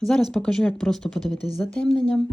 Зараз покажу, як просто подивитись затемненням.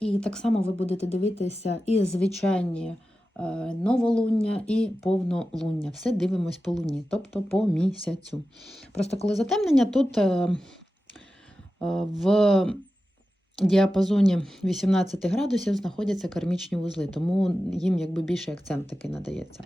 І так само ви будете дивитися і звичайні е, новолуння, і повнолуння. Все дивимось по луні, тобто по місяцю. Просто коли затемнення, тут е, е, в діапазоні 18 градусів знаходяться кармічні вузли, тому їм якби більший акцент такий надається.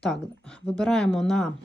Так, вибираємо на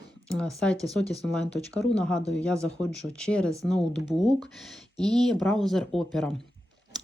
е, сайті sotisonline.ru. Нагадую, я заходжу через ноутбук і браузер Opera.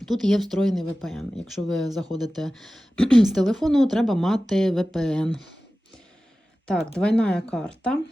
Тут є встроєний VPN. Якщо ви заходите з телефону, треба мати VPN. Так, двойна карта.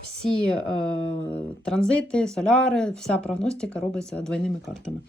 Всі е, транзити, соляри, вся прогностика робиться двойними картами.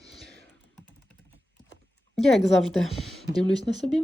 Я, як завжди, дивлюсь на собі.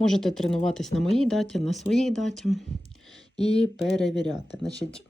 Можете тренуватись на моїй даті, на своїй даті і перевіряти. Значить,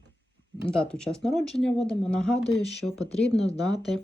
дату час народження вводимо. Нагадую, що потрібно здати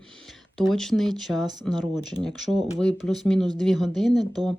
точний час народження. Якщо ви плюс-мінус 2 години, то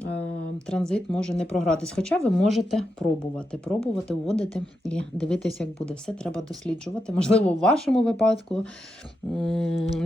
е, транзит може не програтись. Хоча ви можете пробувати, пробувати, вводити і дивитися, як буде. Все треба досліджувати. Можливо, в вашому випадку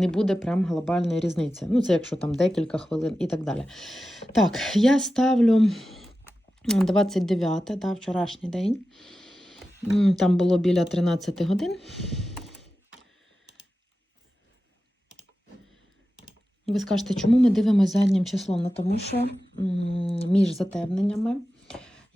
не буде прям глобальної різниці. Ну, це якщо там декілька хвилин і так далі. Так, я ставлю 29, да, вчорашній день. Там було біля 13 годин. Ви скажете, чому ми дивимося заднім числом? Ну, тому що між затемненнями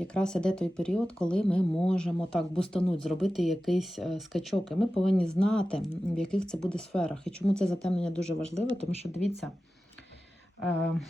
якраз іде той період, коли ми можемо так бустануть, зробити якийсь е, скачок. І ми повинні знати, в яких це буде сферах. І чому це затемнення дуже важливе, тому що дивіться. Е,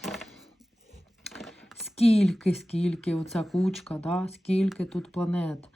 Скільки, скільки оця кучка, да? скільки тут планет.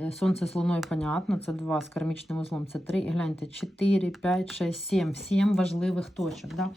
Е, Сонце з Луною, понятно, це 2 з кармічним узлом, це 3. І гляньте, 4, 5, 6, 7. 7 важливих точок. Да?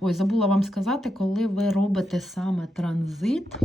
Ой, забула вам сказати, коли ви робите саме транзит,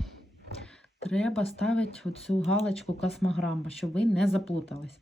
треба ставити оцю галочку космограма, щоб ви не заплутались.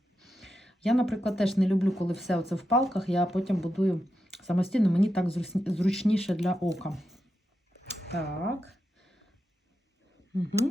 Я, наприклад, теж не люблю, коли все оце в палках, я потім будую самостійно, мені так зручніше для ока. Так. Угу.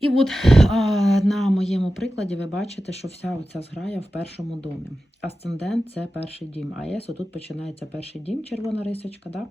І от а, на моєму прикладі ви бачите, що вся оця зграя в першому домі. Асцендент це перший дім. АЕС, отут починається перший дім, червона рисочка. Да?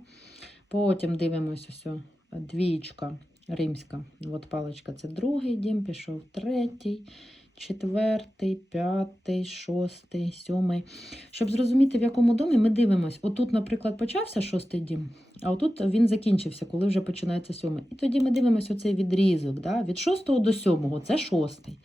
Потім дивимося ось двічка римська. От паличка це другий дім, пішов третій, четвертий, п'ятий, шостий, сьомий. Щоб зрозуміти, в якому домі ми дивимося. Отут, наприклад, почався шостий дім, а отут він закінчився, коли вже починається сьомий. І тоді ми дивимося оцей відрізок. Да? Від шостого до сьомого це шостий.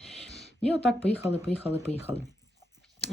І отак поїхали, поїхали, поїхали.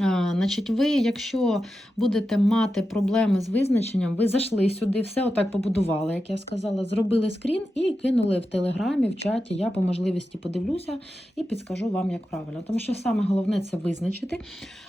А, значить, ви, якщо будете мати проблеми з визначенням, ви зайшли сюди, все отак побудували, як я сказала, зробили скрін і кинули в телеграмі, в чаті. Я по можливості подивлюся і підскажу вам, як правильно. Тому що саме головне це визначити,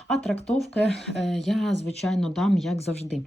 а трактовки е, я, звичайно, дам, як завжди.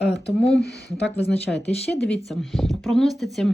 Е, Тому так визначайте. І ще дивіться, прогностиці.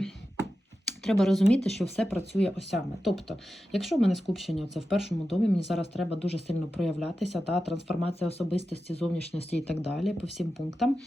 Треба розуміти, що все працює осями. Тобто, якщо в мене скупчення це в першому домі, мені зараз треба дуже сильно проявлятися, та трансформація особистості, зовнішності і так далі, по всім пунктам.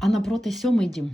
А напроти сьомий дім.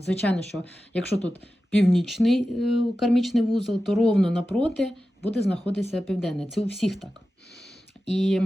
Звичайно, що якщо тут північний е, кармічний вузол, то ровно напроти буде знаходитися південний. Це у всіх так. І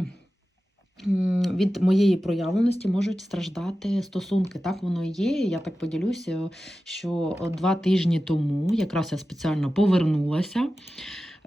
від моєї проявленості можуть страждати стосунки. Так воно і є. Я так поділюся, що два тижні тому якраз я спеціально повернулася.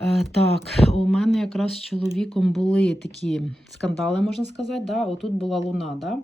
Е, Так, у мене якраз з чоловіком були такі скандали, можна сказати. Да? Отут була луна. Да?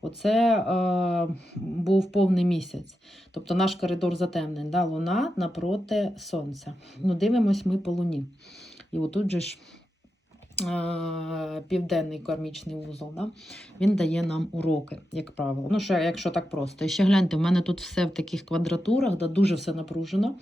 Оце е, був повний місяць. Тобто наш коридор затемнений. Да? Луна напроти сонця. Ну, дивимось ми по луні. І отут же ж південний кармічний вузол, да? він дає нам уроки, як правило. Ну, що, якщо так просто. І ще гляньте, в мене тут все в таких квадратурах, да, дуже все напружено.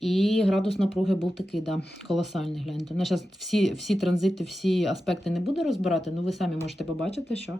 І градус напруги був такий, да, колосальний. Гляньте. Я зараз всі, всі транзити, всі аспекти не буду розбирати, але ви самі можете побачити, що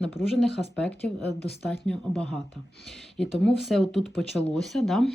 напружених аспектів е, достатньо багато. І тому все отут почалося. Да?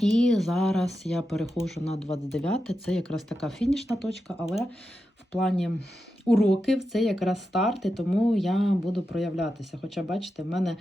І зараз я переходжу на 29. Це якраз така фінішна точка, але в плані уроків це якраз старт, і тому я буду проявлятися. Хоча, бачите, в мене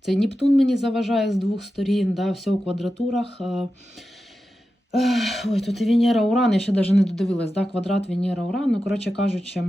цей Нептун мені заважає з двох сторін, да, все у квадратурах. Е, Ой, тут і Венера Уран, я ще навіть не додивилась, да, квадрат Венера Уран. Ну, коротше кажучи,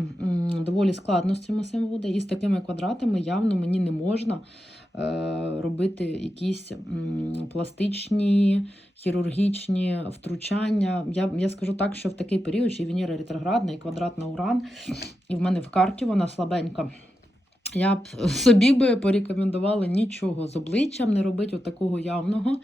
доволі складно з цим усім буде. І з такими квадратами явно мені не можна робити якісь пластичні, хірургічні втручання. Я, я скажу так, що в такий період чи Венера ретроградна і квадратна Уран, і в мене в карті вона слабенька. Я б собі би порекомендувала нічого з обличчям не робити от такого явного.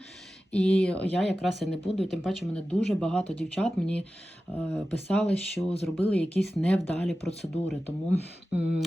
І я якраз і не буду. І тим паче мене дуже багато дівчат мені е, писали, що зробили якісь невдалі процедури. Тому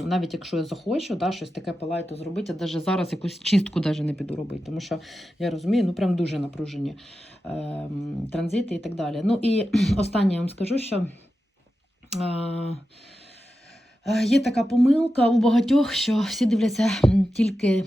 навіть якщо я захочу, да, щось таке по лайту зробити, я навіть зараз якусь чистку даже не піду робити. Тому що я розумію, ну прям дуже напружені е, транзити і так далі. Ну і останнє я вам скажу, що. Е, Є така помилка у багатьох, що всі дивляться тільки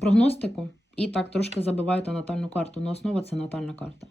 прогностику і так трошки забивають на натальну карту. Но основа це натальна карта.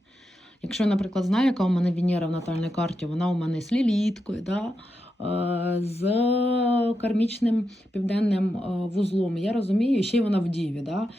Якщо я, наприклад, знаю, яка у мене Венера в натальній карті, вона у мене з ліліткою, да? е, з кармічним південним е, вузлом. Я розумію, ще й вона в діві, да?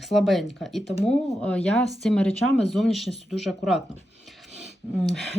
слабенька. І тому е, я з цими речами з зовнішністю дуже акуратна.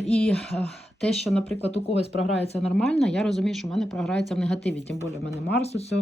І е, те, що, наприклад, у когось програється нормально, я розумію, що в мене програється в негативі. Тим більше в мене Марс ось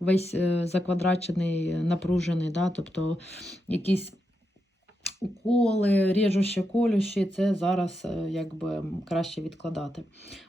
весь е, заквадрачений, напружений, да? тобто якісь уколи, ріжущі, колющі, це зараз е, якби краще відкладати.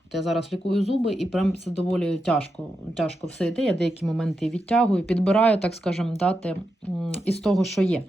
От я зараз лікую зуби, і прям це доволі тяжко. Тяжко все йде. Я деякі моменти відтягую, підбираю, так скажемо, дати із того, що є.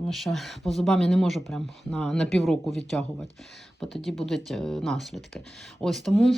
Тому що по зубам я не можу прям на, на півроку відтягувати, бо тоді будуть е, наслідки. Ось тому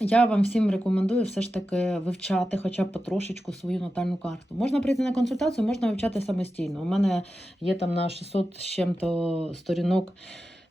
я вам всім рекомендую все ж таки вивчати хоча б потрошечку свою натальну карту. Можна прийти на консультацію, можна вивчати самостійно. У мене є там на 600 з чим-то сторінок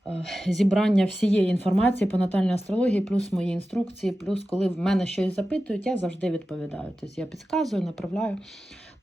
е, зібрання всієї інформації по натальній астрології, плюс мої інструкції, плюс коли в мене щось запитують, я завжди відповідаю. Тобто я підказую, направляю.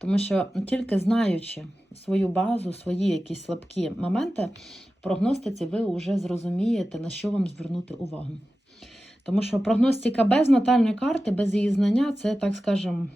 Тому що тільки знаючи свою базу, свої якісь слабкі моменти, в прогностиці ви вже зрозумієте, на що вам звернути увагу. Тому що прогностика без натальної карти, без її знання, це, так скажемо,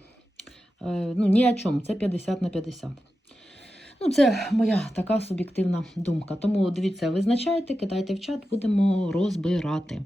е, ну, ні о чому, це 50 на 50. Ну, це моя така суб'єктивна думка. Тому дивіться, визначайте, кидайте в чат, будемо розбирати.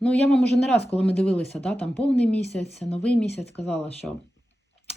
Ну, я вам уже не раз, коли ми дивилися, да, там повний місяць, новий місяць, сказала, що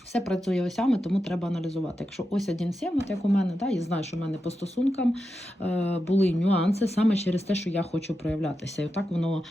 все працює осями, тому треба аналізувати. Якщо ось 1,7, от як у мене, да, я знаю, що в мене по стосункам е, були нюанси саме через те, що я хочу проявлятися. І отак воно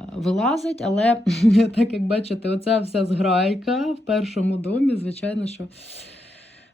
е, вилазить, але так як бачите, оця вся зграйка в першому домі, звичайно, що.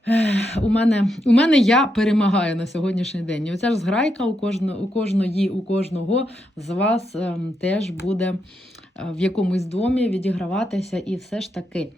е, У мене, у мене я перемагаю на сьогоднішній день. І оця ж зграйка у, кожно, у кожної, у кожного з вас ем, теж буде в якомусь домі відіграватися, і все ж таки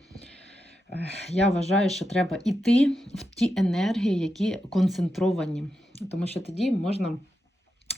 я вважаю, що треба йти в ті енергії, які концентровані, тому що тоді можна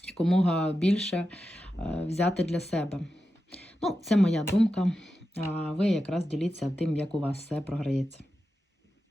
якомога більше е, взяти для себе. Ну, це моя думка. А ви якраз діліться тим, як у вас все програється.